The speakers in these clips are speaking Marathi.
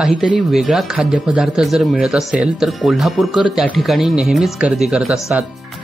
काहीतरी वेगळा खाद्यपदार्थ जर मिळत असेल तर कोल्हापूरकर त्या ठिकाणी नेहमीच गर्दी करत असतात.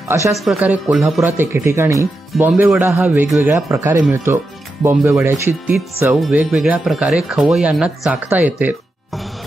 अशाच प्रकारे कोल्हापुरात एके ठिकाणी बॉम्बे वडा हा वेगवेगळ्या प्रकारे मिळतो. बॉम्बे वड्याची तीच चव वेगवेगळ्या प्रकारे खवय्यांना चाकता येते.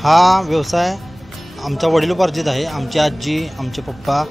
हा व्यवसाय आमचा वडिलोपार्जित आहे. आमची आजी आमचे पप्पा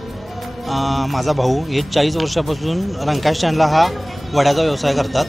माझा भाऊ हे चाळीस वर्षापासून रंकाळ स्टँडला हा वड्याचा व्यवसाय करतात.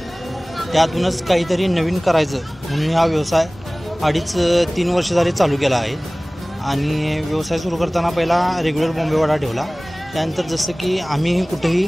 त्यातूनच काहीतरी नवीन करायचं म्हणून हा व्यवसाय अडीच तीन वर्ष झाले चालू केला आहे. आणि व्यवसाय सुरू करताना पहिला रेग्युलर बॉम्बे वडा ठेवला. त्यानंतर जसं की आम्ही कुठेही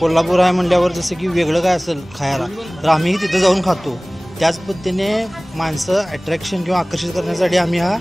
कोल्हापूर आहे म्हणल्यावर जसं की वेगळं काय असेल खायला तर आम्हीही तिथं जाऊन खातो. त्याच पद्धतीने माणसं अट्रॅक्शन किंवा आकर्षित करण्यासाठी आम्ही हा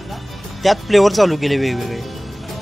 त्यात फ्लेवर चालू केले वेगवेगळे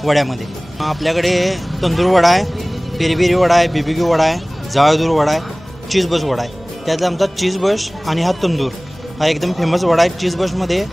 वड्यामध्ये. आपल्याकडे तंदूर वडा आहे पेरी वडा आहे बीबीक्यू वडा आहे जाळदूर वडा आहे चीज बस वडा आहे. त्यात आमचा चीज बस आणि हा तंदूर. हा एकदम फेमस वडा आहे. चीज बसमध्ये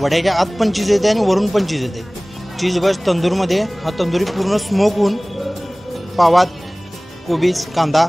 वड्याच्या आत पण चीज येते आणि वरून पण चीज येते. चीज बस तंदूरमध्ये हा तंदुरी पूर्ण स्मोक होऊन पावात कोबीज कांदा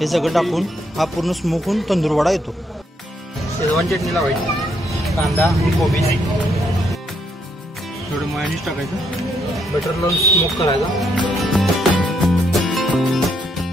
हे सगळं टाकून हा पूर्ण स्मोक होऊन तंदूर वडा येतो. शेजवान चटणी लावायची. कांदा आणि कोबीज. थोडं मायोनीज टाकायचं. बटर लावून स्मोक करायचा.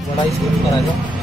वडा स्मोक करायचा.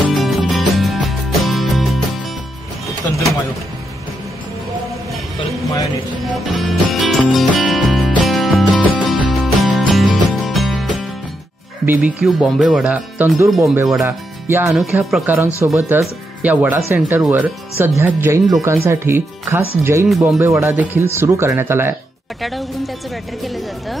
बीबीक्यू बॉम्बे वडा तंदूर बॉम्बे वडा या अनोख्या प्रकारांसोबतच या वडा सेंटरवर सध्या जैन लोकांसाठी खास जैन बॉम्बे वडा देखील सुरू करण्यात आला आहे. बटाटा उघडून त्याचं बॅटर केलं जातं.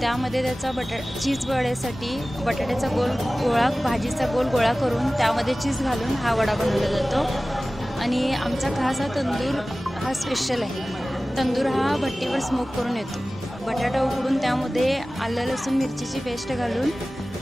त्यामध्ये त्याचा बटा चीज वड्यासाठी बटाट्याचा गोल गोळा भाजीचा गोल गोळा करून त्यामध्ये चीज घालून हा वडा बनवला जातो. आणि आमचा खास हा तंदूर हा स्पेशल आहे. तंदूर हा भट्टीवर स्मोक करून येतो. बटाटा उकडून त्यामध्ये आलं लसूण मिरचीची पेस्ट घालून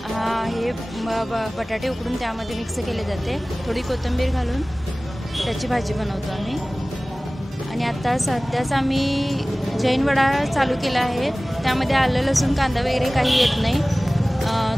हा हे ब- बटाटे उकडून त्यामध्ये मिक्स केले जाते. थोडी कोथिंबीर घालून त्याची भाजी बनवतो आम्ही. आणि आता सध्याच आम्ही जैन वडा चालू केला आहे. त्यामध्ये आलं लसूण कांदा वगैरे काही येत नाही.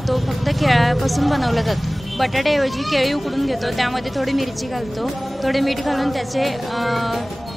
तो फक्त केळापासून बनवला जातो. बटाट्याऐवजी केळी उकडून घेतो. त्यामध्ये थोडी मिरची घालतो. थोडे मीठ घालून त्याचे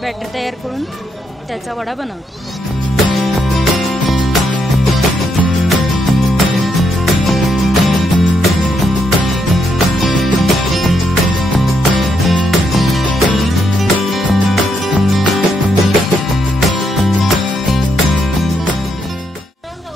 बॅटर तयार करून त्याचा वडा बनवतो.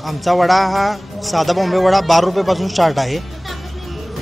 आमचा वडा हा साधा बॉम्बे वडा बारा रुपयेपासून स्टार्ट आहे.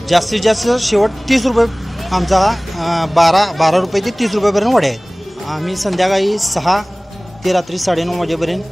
जास्तीत जास्त शेवट तीस रुपये आमचा बारा बारा रुपये ते तीस रुपयेपर्यंत वडे आहेत. आम्ही संध्याकाळी सहा ते रात्री साडेनऊ वाजेपर्यंत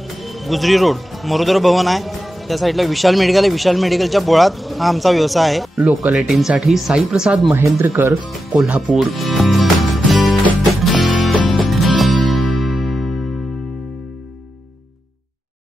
गुजरी रोड मरुदर भवन आहे. त्या साईडला विशाल मेडिकल आहे. विशाल मेडिकलच्या बोळात हा आमचा व्यवसाय आहे. लोकल एटीनसाठी साईप्रसाद महेंद्रकर कोल्हापूर.